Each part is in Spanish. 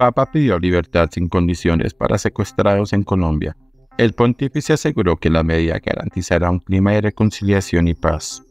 Papa pidió libertad sin condiciones para secuestrados en Colombia. El pontífice aseguró que la medida garantizará un clima de reconciliación y paz.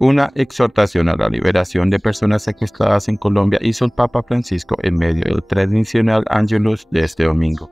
Una exhortación a la liberación de personas secuestradas en Colombia hizo el Papa Francisco en medio del tradicional Angelus de este domingo.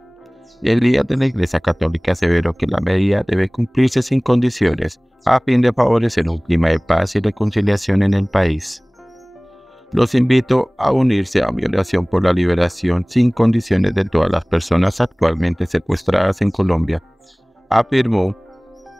El líder de la Iglesia Católica aseveró que la medida debe cumplirse sin condiciones a fin de favorecer un clima de paz y reconciliación en el país. Los invito a unirse a mi oración por la liberación sin condiciones de todas las personas actualmente secuestradas en Colombia, afirmó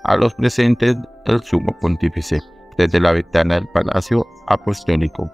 a los presentes el sumo pontífice desde la ventana del Palacio Apostólico.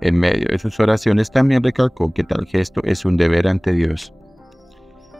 En medio de sus oraciones también recalcó que tal gesto es un deber ante Dios.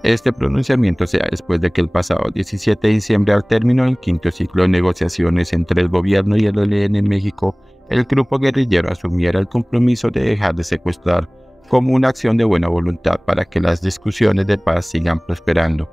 Este pronunciamiento se da después de que el pasado 17 de diciembre, al término del quinto ciclo de negociaciones entre el gobierno y el ELN en México, el grupo guerrillero asumiera el compromiso de dejar de secuestrar como una acción de buena voluntad para que las discusiones de paz sigan prosperando.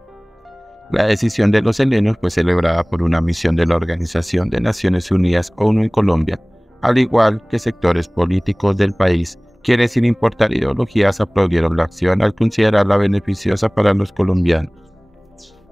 La decisión de los helenos fue celebrada por una misión de la Organización de Naciones Unidas ONU en Colombia, al igual que sectores políticos del país quienes sin importar ideologías aplaudieron la acción al considerarla beneficiosa para los colombianos.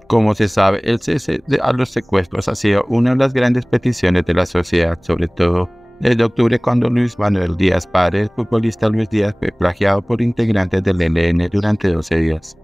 Como se sabe, el cese a los secuestros ha sido una de las grandes peticiones de la sociedad, sobre todo desde octubre cuando Luis Manuel Díaz, padre futbolista Luis Díaz, fue plagiado por integrantes del ELN durante 12 días.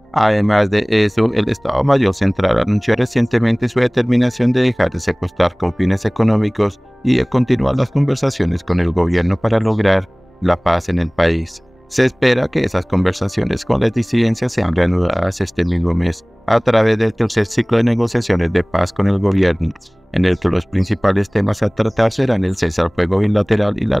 Además de eso, el Estado Mayor Central anunció recientemente su determinación de dejar de secuestrar con fines económicos y de continuar las conversaciones con el gobierno para lograr la paz en el país. Se espera que esas conversaciones con las disidencias sean reanudadas este mismo mes a través del tercer ciclo de negociaciones de paz con el gobierno, en el que los principales temas a tratar serán el cese al fuego bilateral y la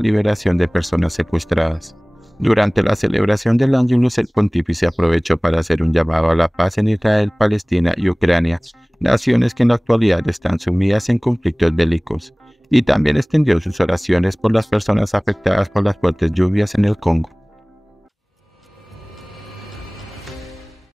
liberación de personas secuestradas. Durante la celebración del Ángelus, el pontífice aprovechó para hacer un llamado a la paz en Israel, Palestina y Ucrania, naciones que en la actualidad están sumidas en conflictos bélicos y también extendió sus oraciones por las personas afectadas por las fuertes lluvias en el Congo.